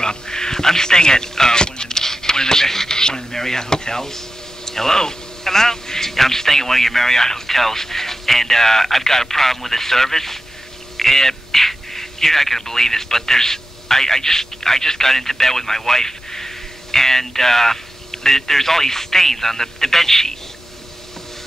Rob. I'm staying at uh, one, of the, one, of the, one of the Marriott hotels. Hello? Hello? Yeah, I'm staying at one of your Marriott hotels, and uh, I've got a problem with the service. Uh, you're not gonna believe this, but there's I, I just I just got into bed with my wife, and uh, th- there's all these stains on the, the bed sheet.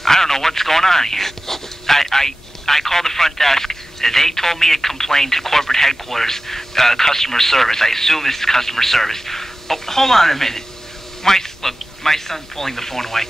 I don't know what's going on here. I, I I called the front desk. They told me to complain to corporate headquarters, uh, customer service. I assume this is customer service. Oh, hold on a minute. My look, my son's pulling the phone away.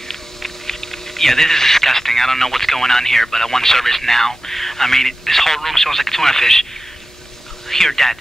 Yeah, this is disgusting. I don't know what's going on here, but I want service now. I mean, this whole room smells like a tuna fish. Here, Dad.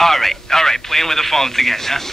All right, all right, playing with the phones again, huh?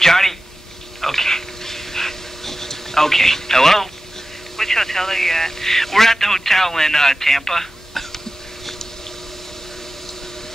Johnny. Okay. Okay. Hello. Which hotel are you at? We're at the hotel in uh, Tampa.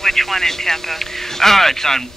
Which one in Tampa? Uh, it's on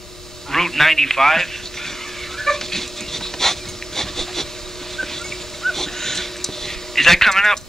Route 95. Is that coming up?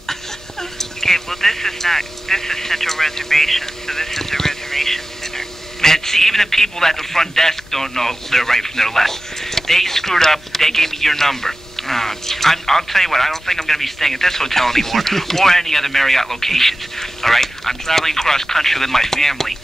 Okay, well, this is not, this is Central Reservation, so this is a reservation center. Man, see, even the people at the front desk don't know their right from their left. They screwed up. They gave me your number. Uh, I'm, I'll tell you what, I don't think I'm going to be staying at this hotel anymore or any other Marriott locations. All right? I'm traveling across country with my family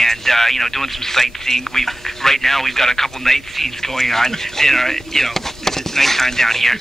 and, uh, you know, doing some sightseeing. We Right now, we've got a couple night scenes going on. In our, you know, it's nighttime down here.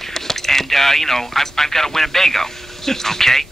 And, uh, you know, I've, I've got a Winnebago. Okay?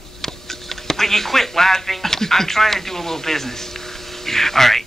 When you quit laughing, I'm trying to do a little business. All right.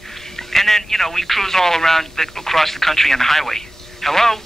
And then, you know, we cruise all around the, across the country on the highway. Hello?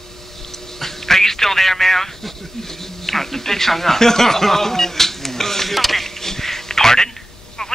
Are you still there, ma'am? Oh, the bitch hung up.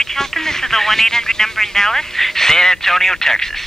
Hilton. Pardon? For which Hilton? This is the 1-800 number in Dallas? San Antonio, Texas.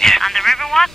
Yeah. On the Riverwalk?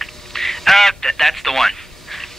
Uh, th- that's the one.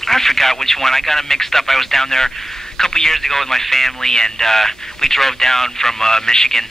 I forgot which one. I got them mixed up. I was down there a couple years ago with my family, and uh, we drove down from uh, Michigan.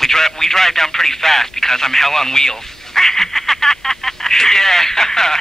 We drive we drive down pretty fast because I'm hell on wheels. Yeah,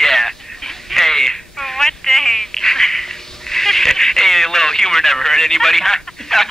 yeah. Hey, what day? hey, a little humor never hurt anybody.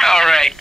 All right.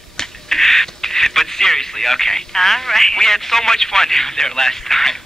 But seriously, okay. All right. We had so much fun down there last time,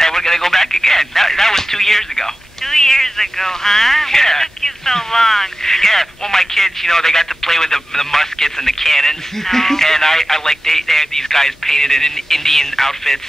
and we're gonna go back again. That, that was two years ago. Two years ago, huh? Yeah. What took you so long? Yeah, well, my kids, you know, they got to play with the, the muskets and the cannons, Oh. and I, I like they, they had these guys painted in Indian outfits,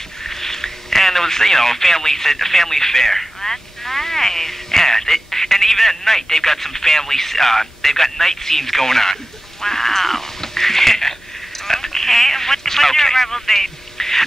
and it was, you know, a family a family affair. That's nice. Yeah, they, and even at night they've got some family, uh, they've got night scenes going on. Wow. Okay. And what, what's your Okay. arrival date?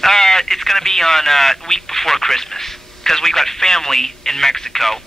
Uh, it's gonna be on uh, week before Christmas, because we've got family in Mexico.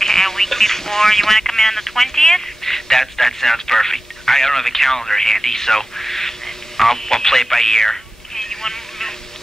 Okay, a week before. You want to come in on the 20th? That's that sounds perfect. I don't have a calendar handy, so I'll, I'll play it by ear. Okay, you want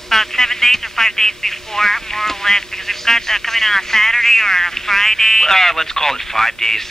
about seven days or five days before, more or less, because we've got uh, coming on a Saturday or on a Friday. Uh, let's call it five days.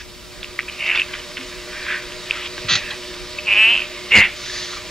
Okay. Yeah.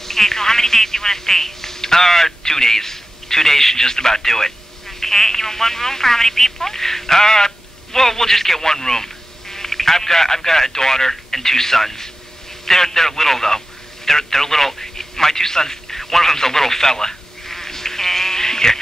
Okay, so how many days do you want to stay? Uh, two days. Two days should just about do it. Okay, you want one room for how many people? Uh, well, we'll just get one room. Okay. I've got I've got a daughter and two sons. They're they're little though. They're they're little. My two sons. One of them's a little fella. Okay. Yeah.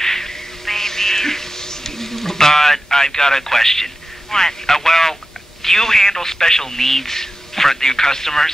But I've got a question. What? Uh, well, do you handle special needs for your customers?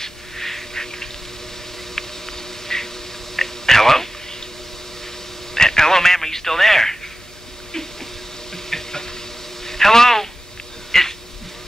Hello? H- Hello, ma'am. Are you still there? Hello? Is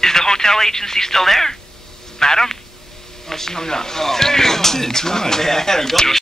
is the hotel agency still there, madam? Oh, she hung up. Oh, it's right.